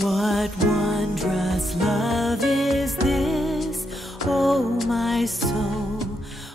What wondrous love is this, O oh my soul,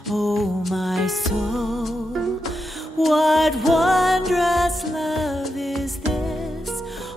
O oh my soul? What wondrous love is this,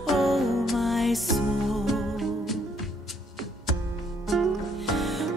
O oh my soul?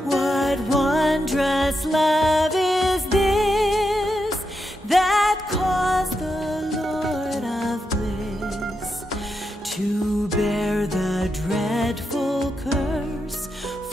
What wondrous love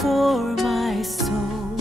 for my soul,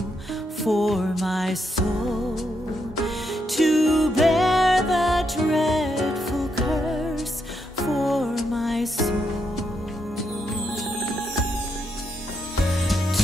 for my soul, to bear the dreadful curse for my soul.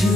To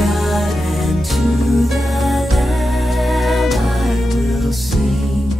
God and to the Lamb I will sing,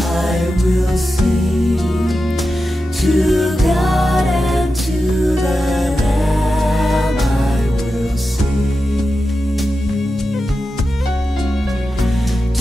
I will sing.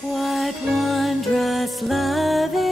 What wondrous love is